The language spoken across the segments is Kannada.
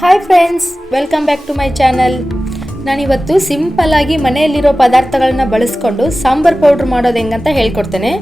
Hi friends welcome back to my channel ನಾನಿವತ್ತು ಸಿಂಪಲ್ ಆಗಿ ಮನೆಯಲ್ಲಿರೋ ಪದಾರ್ಥಗಳನ್ನ ಬಳಸ್ಕೊಂಡು ಸಾಂಬಾರ್ ಪೌಡ್ರ್ ಮಾಡೋದು ಹೆಂಗಂತ ಹೇಳ್ಕೊಡ್ತೇನೆ.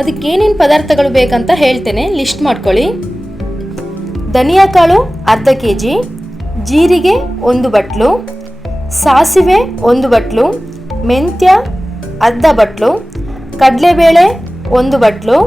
ಅದಕ್ಕೆ ಏನೇನು ಪದಾರ್ಥಗಳು ಬೇಕಂತ ಹೇಳ್ತೇನೆ. ಲಿಸ್ಟ್ ಮಾಡ್ಕೊಳ್ಳಿ. ಧನಿಯಾ ಕಾಳು ಅರ್ಧ ಕೆ ಜಿ ಜೀರಿಗೆ ಒಂದು ಬಟ್ಲು, ಸಾಸಿವೆ ಒಂದು ಬಟ್ಲು, ಮೆಂತ್ಯ ಅರ್ಧ ಬಟ್ಲು, ಕಡಲೆಬೇಳೆ ಒಂದು ಬಟ್ಲು,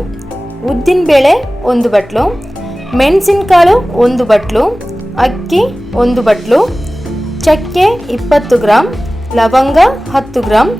ಉದ್ದಿನಬೇಳೆ ಒಂದು ಬಟ್ಲು, ಮೆಣಸಿನಕಾಳು ಒಂದು ಬಟ್ಲು ಅಕ್ಕಿ ಒಂದು ಬಟ್ಲು, ಚಕ್ಕೆ ಇಪ್ಪತ್ತು ಗ್ರಾಮ್ ಲವಂಗ ಹತ್ತು ಗ್ರಾಮ್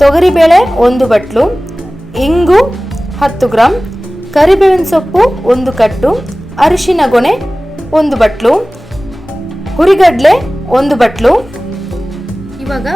ತೊಗರಿಬೇಳೆ ಒಂದು ಬಟ್ಲು, ಇಂಗು ಹತ್ತು ಗ್ರಾಮ್ ಕರಿಬೇವಿನ ಸೊಪ್ಪು ಒಂದು ಕಟ್ಟು, ಅರಿಶಿನ ಗೊನೆ ಒಂದು ಬಟ್ಲು, ಹುರಿಗಡ್ಲೆ ಒಂದು ಬಟ್ಲು. ಇವಾಗ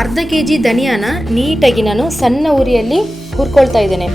ಅರ್ಧ ಕೆ ಜಿ ಧನಿಯಾನ ನೀಟಾಗಿ ನಾನು ಸಣ್ಣ ಉರಿಯಲ್ಲಿ ಹುರ್ಕೊಳ್ತಾ ಇದ್ದೇನೆ.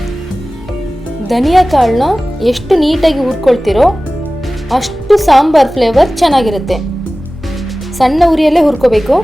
ಧನಿಯಾ ಕಾಳನ್ನ ಎಷ್ಟು ನೀಟಾಗಿ ಹುರ್ಕೊಳ್ತೀರೋ ಅಷ್ಟು ಸಾಂಬಾರ್ ಫ್ಲೇವರ್ ಚೆನ್ನಾಗಿರುತ್ತೆ. ಸಣ್ಣ ಉರಿಯಲ್ಲೇ ಹುರ್ಕೋಬೇಕು.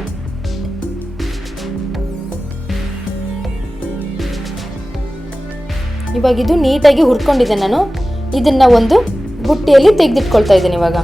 ಇವಾಗ ಇದು ನೀಟಾಗಿ ಹುರ್ಕೊಂಡಿದ್ದೆ ನಾನು. ಇದನ್ನ ಒಂದು ಬುಟ್ಟಿಯಲ್ಲಿ ತೆಗೆದಿಟ್ಕೊಳ್ತಾ ಇದ್ದೇನೆ ಇವಾಗ.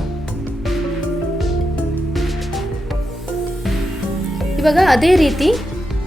ಇವಾಗ ಅದೇ ರೀತಿ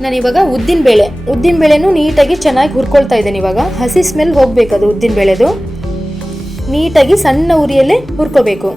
ನಾನು ಇವಾಗ ಉದ್ದಿನ ಬೇಳೆ. ಉದ್ದಿನ ಬೇಳೆನೂ ನೀಟಾಗಿ ಚೆನ್ನಾಗಿ ಹುರ್ಕೊಳ್ತಾ ಇದ್ದೇನೆ ಇವಾಗ. ಹಸಿ ಸ್ಮೆಲ್ ಹೋಗಬೇಕು ಅದು ಉದ್ದಿನ ಬೇಳೆದು. ನೀಟಾಗಿ ಸಣ್ಣ ಉರಿಯಲ್ಲೇ ಹುರ್ಕೋಬೇಕು.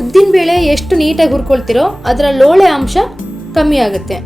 ಉದ್ದಿನ ಬೇಳೆ ಎಷ್ಟು ನೀಟಾಗಿ ಹುರ್ಕೊಳ್ತಿರೋ ಅದರ ಲೋಳೆ ಅಂಶ ಕಮ್ಮಿ ಆಗುತ್ತೆ.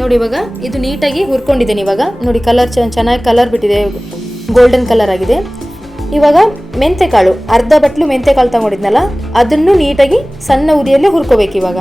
ನೋಡಿ ಇವಾಗ ಇದು ನೀಟಾಗಿ ಹುರ್ಕೊಂಡಿದ್ದೇನೆ ಇವಾಗ. ನೋಡಿ ಕಲರ್ ಚೆನ್ನಾಗಿ ಕಲರ್ ಬಿಟ್ಟಿದೆ. ಗೋಲ್ಡನ್ ಕಲರ್ ಆಗಿದೆ. ಇವಾಗ ಮೆಂತೆಕಾಳು, ಅರ್ಧ ಬಟ್ಲು ಮೆಂತೆಕಾಳು ತಗೊಂಡಿದ್ನಲ್ಲ, ಅದನ್ನು ನೀಟಾಗಿ ಸಣ್ಣ ಉರಿಯಲ್ಲೇ ಹುರ್ಕೋಬೇಕು ಇವಾಗ.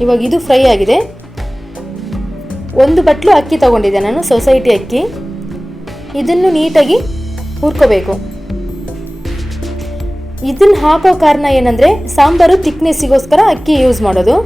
ಇವಾಗ ಇದು ಫ್ರೈ ಆಗಿದೆ. ಒಂದು ಬಟ್ಲು ಅಕ್ಕಿ ತಗೊಂಡಿದ್ದೆ ನಾನು, ಸೊಸೈಟಿ ಅಕ್ಕಿ. ಇದನ್ನು ನೀಟಾಗಿ ಹುರ್ಕೋಬೇಕು. ಇದನ್ನು ಹಾಕೋ ಕಾರಣ ಏನಂದ್ರೆ, ಸಾಂಬಾರು ತಿಕ್ನೆಸ್ಸಿಗೋಸ್ಕರ ಅಕ್ಕಿ ಯೂಸ್ ಮಾಡೋದು.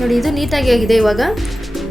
ನೋಡಿ, ಇದು ನೀಟಾಗಿ ಆಗಿದೆ ಇವಾಗ.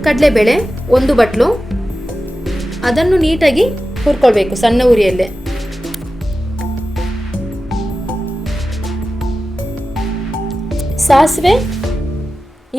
ಕಡಲೆಬೇಳೆ ಒಂದು ಬಟ್ಲು. ಅದನ್ನು ನೀಟಾಗಿ ಹುರ್ಕೊಳ್ಬೇಕು ಸಣ್ಣ ಉರಿಯಲ್ಲೇ. ಸಾಸಿವೆ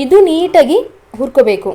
ಇದು ನೀಟಾಗಿ ಹುರ್ಕೋಬೇಕು.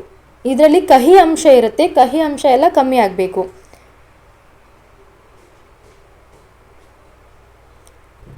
ಇದರಲ್ಲಿ ಕಹಿ ಅಂಶ ಇರುತ್ತೆ. ಕಹಿ ಅಂಶ ಎಲ್ಲ ಕಮ್ಮಿ ಆಗಬೇಕು.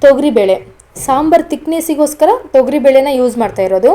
ತೊಗರಿಬೇಳೆ. ಸಾಂಬಾರ್ ತಿಕ್ನೆಸ್ಸಿಗೋಸ್ಕರ ತೊಗರಿಬೇಳೆನ ಯೂಸ್ ಮಾಡ್ತಾ ಇರೋದು.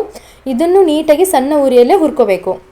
ಇದನ್ನು ನೀಟಾಗಿ ಸಣ್ಣ ಉರಿಯಲ್ಲೇ ಹುರ್ಕೋಬೇಕು.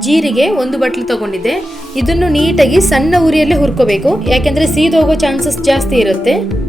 ಜೀರಿಗೆ ಒಂದು ಬಟ್ಲು ತಗೊಂಡಿದ್ದೆ. ಇದನ್ನು ನೀಟಾಗಿ ಸಣ್ಣ ಉರಿಯಲ್ಲೇ ಹುರ್ಕೋಬೇಕು. ಯಾಕೆಂದ್ರೆ ಸೀದೋಗೋ ಚಾನ್ಸಸ್ ಜಾಸ್ತಿ ಇರುತ್ತೆ.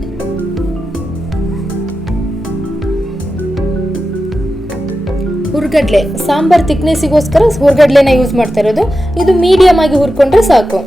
ಹುರ್ಗಡ್ಲೆ, ಸಾಂಬಾರ್ ತಿಕ್ನೆಸ್ಸಿಗೋಸ್ಕರ ಹುರ್ಗಡ್ಲೆನ ಯೂಸ್ ಮಾಡ್ತಾ ಇರೋದು. ಇದು ಮೀಡಿಯಂ ಆಗಿ ಹುರ್ಕೊಂಡ್ರೆ ಸಾಕು.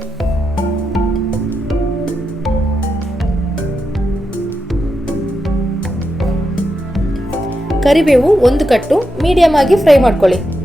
ಕರಿಬೇವು ಒಂದು ಕಟ್ಟು ಮೀಡಿಯಂ ಆಗಿ ಫ್ರೈ ಮಾಡ್ಕೊಳ್ಳಿ.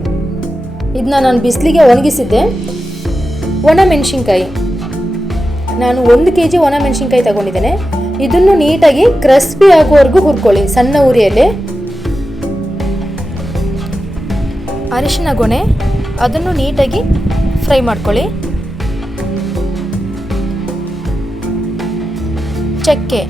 ಇದನ್ನ ನಾನು ಬಿಸಿಲಿಗೆ ಒಣಗಿಸಿದ್ದೆ. ಒಣ ಮೆಣಸಿನ್ಕಾಯಿ. ನಾನು ಒಂದು ಕೆ ಜಿ ಒಣ ಮೆಣಸಿನ್ಕಾಯಿ ತಗೊಂಡಿದ್ದೇನೆ. ಇದನ್ನು ನೀಟಾಗಿ ಕ್ರಸ್ಪಿ ಆಗುವವರೆಗೂ ಹುರ್ಕೊಳ್ಳಿ ಸಣ್ಣ ಉರಿಯಲ್ಲಿ ಅರಿಶಿನ ಗೊಣೆ ಅದನ್ನು ನೀಟಾಗಿ ಫ್ರೈ ಮಾಡ್ಕೊಳ್ಳಿ. ಚಕ್ಕೆ.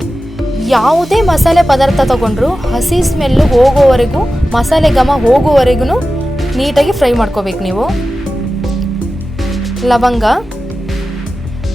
ಯಾವುದೇ ಮಸಾಲೆ ಪದಾರ್ಥ ತಗೊಂಡ್ರು ಹಸಿ ಸ್ಮೆಲ್ಲು ಹೋಗೋವರೆಗೂ ಮಸಾಲೆ ಘಮ ಹೋಗೋವರೆಗೂ ನೀಟಾಗಿ ಫ್ರೈ ಮಾಡ್ಕೋಬೇಕು ನೀವು. ಲವಂಗ,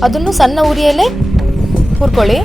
ಅದನ್ನು ಸಣ್ಣ ಉರಿಯಲ್ಲೇ ಹುರ್ಕೊಳ್ಳಿ.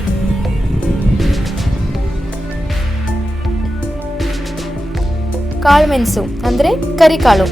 ಕಾಳುಮೆಣಸು, ಅಂದರೆ ಕರಿಕಾಳು,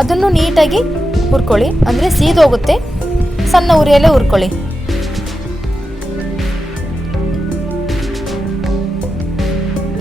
ಅದನ್ನು ನೀಟಾಗಿ ಹುರ್ಕೊಳ್ಳಿ, ಅಂದರೆ ಸೀದೋಗುತ್ತೆ. ಸಣ್ಣ ಉರಿಯಲ್ಲೇ ಹುರ್ಕೊಳ್ಳಿ.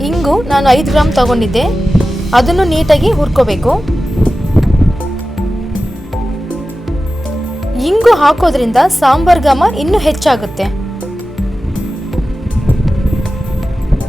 ಇಂಗು ನಾನು ಐದು ಗ್ರಾಮ್ ತಗೊಂಡಿದ್ದೆ. ಅದನ್ನು ನೀಟಾಗಿ ಹುರ್ಕೋಬೇಕು. ಇಂಗು ಹಾಕೋದ್ರಿಂದ ಸಾಂಬಾರ್ ಘಮ ಇನ್ನೂ ಹೆಚ್ಚಾಗುತ್ತೆ.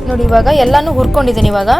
ನೋಡಿ, ಇವಾಗ ಎಲ್ಲಾನು ಹುರ್ಕೊಂಡಿದ್ದೀನಿ ಇವಾಗ.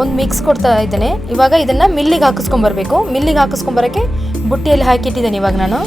ಒಂದು ಮಿಕ್ಸ್ ಕೊಡ್ತಾ ಇದ್ದೇನೆ. ಇವಾಗ ಇದನ್ನ ಮಿಲ್ಲಿಗೆ ಹಾಕಿಸ್ಕೊಂಬರ್ಬೇಕು ಮಿಲ್ಲಿಗೆ ಹಾಕಿಸ್ಕೊಂಬರೋಕ್ಕೆ ಬುಟ್ಟಿಯಲ್ಲಿ ಹಾಕಿಟ್ಟಿದ್ದೇನೆ ಇವಾಗ ನಾನು.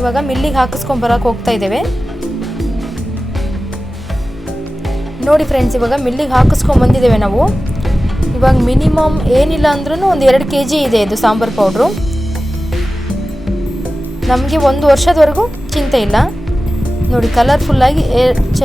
ಇವಾಗ ಮಿಲ್ಲಿಗೆ ಹಾಕಿಸ್ಕೊಂಬರಕ್ಕೆ ಹೋಗ್ತಾ ಇದ್ದೇವೆ. ನೋಡಿ ಫ್ರೆಂಡ್ಸ್ ಇವಾಗ ಮಿಲ್ಲಿಗೆ ಹಾಕಿಸ್ಕೊಂಬಂದಿದ್ದೇವೆ ನಾವು. ಇವಾಗ ಮಿನಿಮಮ್ ಏನಿಲ್ಲ ಅಂದ್ರೂ ಒಂದು ಎರಡು ಕೆ ಜಿ ಇದೆ ಇದು ಸಾಂಬಾರು ಪೌಡ್ರು. ನಮಗೆ ಒಂದು ವರ್ಷದವರೆಗೂ ಚಿಂತೆ ಇಲ್ಲ. ನೋಡಿ ಕಲರ್ಫುಲ್ಲಾಗಿ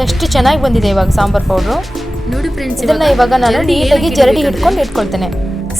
ಎಷ್ಟು ಚೆನ್ನಾಗಿ ಬಂದಿದೆ ಇವಾಗ ಸಾಂಬಾರು ಪೌಡ್ರು. ನೋಡಿ ಫ್ರೆಂಡ್ಸ್ ಇದನ್ನ ಇವಾಗ ನಾನು ನೀಟಾಗಿ ಜರಡಿ ಹಿಡ್ಕೊಂಡು ಇಟ್ಕೊಳ್ತೇನೆ.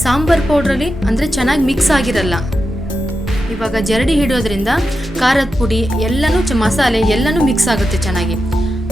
ಸಾಂಬಾರು ಪೌಡ್ರಲ್ಲಿ ಅಂದರೆ ಚೆನ್ನಾಗಿ ಮಿಕ್ಸ್ ಆಗಿರಲ್ಲ. ಇವಾಗ ಜರಡಿ ಹಿಡಿಯೋದ್ರಿಂದ ಖಾರದ ಪುಡಿ ಎಲ್ಲನೂ ಚ ಮಸಾಲೆ ಎಲ್ಲನೂ ಮಿಕ್ಸ್ ಆಗುತ್ತೆ ಚೆನ್ನಾಗಿ.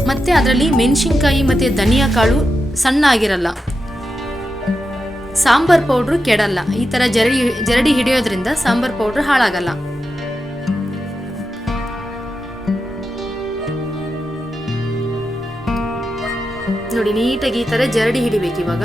ಮತ್ತು ಅದರಲ್ಲಿ ಮೆಣಸಿನ್ಕಾಯಿ ಮತ್ತು ಧನಿಯಾ ಕಾಳು ಸಣ್ಣ ಆಗಿರಲ್ಲ ಸಾಂಬಾರ್ ಪೌಡ್ರು ಕೆಡಲ್ಲ. ಈ ಥರ ಜರಡಿ ಜರಡಿ ಹಿಡಿಯೋದ್ರಿಂದ ಸಾಂಬಾರ್ ಪೌಡ್ರ್ ಹಾಳಾಗಲ್ಲ. ನೋಡಿ, ನೀಟಾಗಿ ಈ ಥರ ಜರಡಿ ಹಿಡಿಬೇಕು ಇವಾಗ.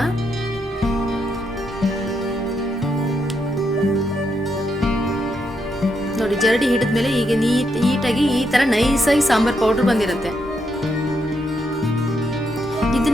ನೋಡಿ, ಜರಡಿ ಹಿಡಿದ್ಮೇಲೆ ಈಗ ನೀಟ್, ನೀಟಾಗಿ ಈ ತರ ನೈಸಾಗಿ ಸಾಂಬಾರ್ ಪೌಡರ್ ಬಂದಿರುತ್ತೆ.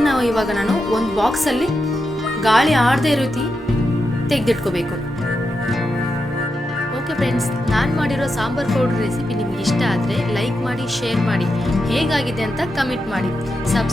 ಇದನ್ನ ಇವಾಗ ನಾನು ಒಂದು ಬಾಕ್ಸ್ ಅಲ್ಲಿ ಗಾಳಿ ಆಡದೆ ರೀತಿ ತೆಗೆದಿಟ್ಕೋಬೇಕು. ಓಕೆ ಫ್ರೆಂಡ್ಸ್ ನಾನು ಮಾಡಿರೋ ಸಾಂಬಾರ್ ಪೌಡರ್ ರೆಸಿಪಿ ನಿಮ್ಗೆ ಇಷ್ಟ ಆದರೆ ಲೈಕ್ ಮಾಡಿ ಶೇರ್ ಮಾಡಿ. ಹೇಗಾಗಿದೆ ಅಂತ ಕಮೆಂಟ್ ಮಾಡಿ. ಸಬ್ಸ್